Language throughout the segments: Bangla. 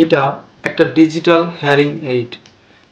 এইটা একটা ডিজিটাল হেয়ারিং এইড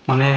মানে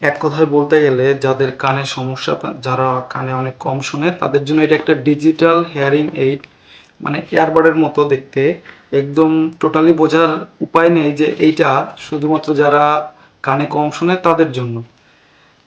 এক কথায় বলতে গেলে যাদের কানে সমস্যা, যারা কানে অনেক কম শোনে, তাদের জন্য এটা একটা ডিজিটাল হেয়ারিং এইড মানে এয়ারবাডের মতো দেখতে। একদম টোটালি বোঝার উপায় নেই যে এইটা শুধুমাত্র যারা কানে কম শোনে তাদের জন্য।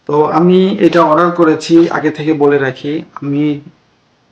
তো আমি এটা অর্ডার করেছি, আগে থেকে বলে রাখি। আমি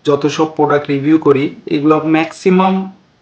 যত সব প্রোডাক্ট রিভিউ করি, এগুলো ম্যাক্সিমাম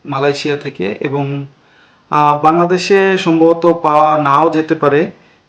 মালয়েশিয়া থেকে এবং বাংলাদেশে সম্ভবত পাওয়া নাও যেতে পারে।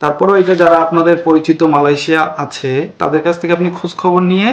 তারপরেও এটা যারা আপনাদের পরিচিত মালয়েশিয়া আছে, তাদের কাছ থেকে আপনি খোঁজ খবর নিয়ে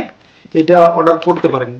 এটা অর্ডার করতে পারেন।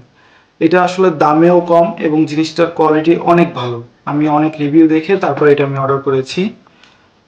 এটা আসলে দামেও কম এবং জিনিসটার কোয়ালিটি অনেক ভালো। আমি অনেক রিভিউ দেখে তারপর এটা আমি অর্ডার করেছি।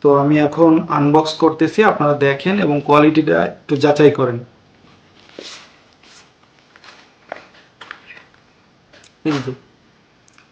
তো আমি এখন আনবক্স করতেছি, আপনারা দেখেন এবং কোয়ালিটিটা একটু যাচাই করেন।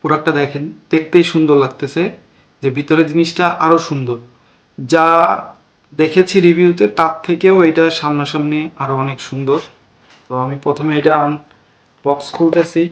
প্রোডাক্টটা দেখেন, দেখতেই সুন্দর লাগতেছে। যে ভিতরে জিনিসটা আরও সুন্দর। যা দেখেছি রিভিউতে, তার থেকেও এটা সামনাসামনি আরও অনেক সুন্দর। তো আমি প্রথমে এটা বক্স খুলতেছি।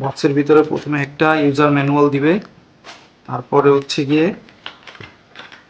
বক্সের ভিতরে প্রথমে একটা ইউজার ম্যানুয়াল দিবে। তারপরে হচ্ছে গিয়ে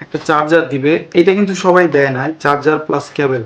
একটা চার্জার দিবে। এটা কিন্তু সবাই দেয় না চার্জার প্লাস কেবল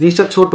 জিনিসটা ছোট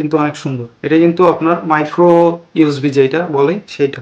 কিন্তু অনেক সুন্দর। এটা কিন্তু আপনার মাইক্রো ইউএসবি যেটা বলে সেইটা।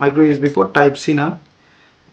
Micro USB port type C না।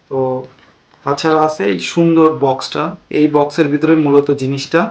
তো তাছাড়া আছে এই সুন্দর বক্সটা এই বক্সের ভিতরে মূলত জিনিসটা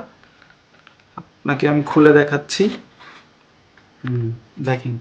আপনাকে আমি খুলে দেখাচ্ছি। হুম, দেখেন।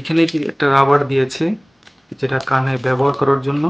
এখানে একটা রাবার দিয়েছে, যেটা কানে ব্যবহার করার জন্য।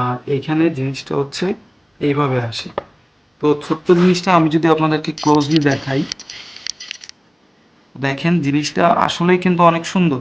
আর এইখানে জিনিসটা হচ্ছে এইভাবে আসে। তো ছোট্ট জিনিসটা আমি যদি আপনাদেরকে ক্লোজলি দেখাই। দেখেন জিনিসটা আসলেই কিন্তু অনেক সুন্দর।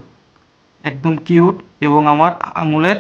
একদম কিউট এবং আমার আঙুলের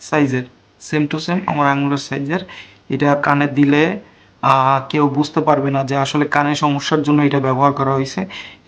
সাইজের সেম টু সেম আমার আঙুলের সাইজের। এটা কানে দিলে কেউ বুঝতে পারবে না যে আসলে কানে সমস্যার জন্য এটা ব্যবহার করা হয়েছে।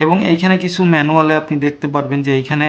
এবং এইখানে কিছু ম্যানুয়ালে আপনি দেখতে পারবেন যে এইখানে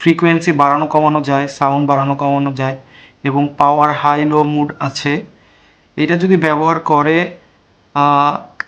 ফ্রিকোয়েন্সি বাড়ানো, কমানো যায় সাউন্ড বাড়ানো, কমানো যায় এবং পাওয়ার হাই লো মুড আছে। এটা যদি ব্যবহার করে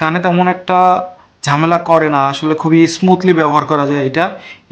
কানে তেমন একটা ঝামেলা করে না। আসলে খুবই স্মুথলি ব্যবহার করা যায় এটা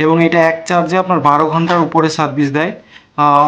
এবং এটা এক চার্জে আপনার বারো ঘণ্টার উপরে সার্ভিস দেয়।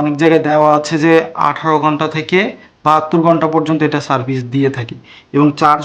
অনেক জায়গায় দেওয়া আছে যে আঠারো ঘণ্টা থেকে বাহাত্তর ঘণ্টা পর্যন্ত এটা সার্ভিস দিয়ে থাকে এবং চার্জ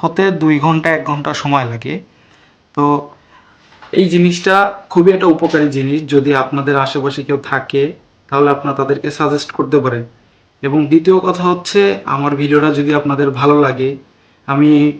হতে দুই ঘণ্টা, এক ঘণ্টা সময় লাগে। তো এই জিনিসটা খুবই একটা উপকারী জিনিস যদি আপনাদের আশেপাশে কেউ থাকে, তাহলে আপনারা তাদেরকে সাজেস্ট করতে পারেন। এবং দ্বিতীয় কথা হচ্ছে, আমার ভিডিওটা যদি আপনাদের ভালো লাগে, আমি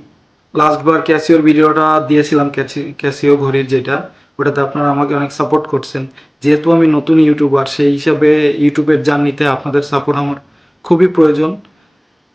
লাস্টবার ক্যাসিওর ভিডিওটা দিয়েছিলাম ক্যাসি- ক্যাসিও ঘড়ির যেটা, ওটাতে আপনারা আমাকে অনেক সাপোর্ট করছেন। যেহেতু আমি নতুন ইউটিউবার সেই হিসাবে ইউটিউবের জার্নিতে আপনাদের সাপোর্ট আমার খুবই প্রয়োজন।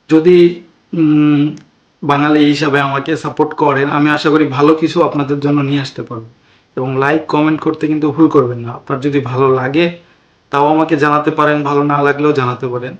যদি বাঙালি হিসাবে আমাকে সাপোর্ট করেন, আমি আশা করি ভালো কিছু আপনাদের জন্য নিয়ে আসতে পারব। এবং লাইক কমেন্ট করতে কিন্তু ভুল করবেন না। আপনার যদি ভালো লাগে, তাও আমাকে জানাতে পারেন, ভালো না লাগলেও জানাতে পারেন।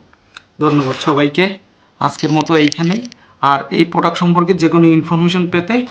ধন্যবাদ সবাইকে। আজকের মতো এইখানেই। আর এই প্রোডাক্ট সম্পর্কে যে কোনো ইনফরমেশন পেতে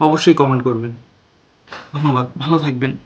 অবশ্যই কমেন্ট করবেন। ধন্যবাদ, ভালো থাকবেন।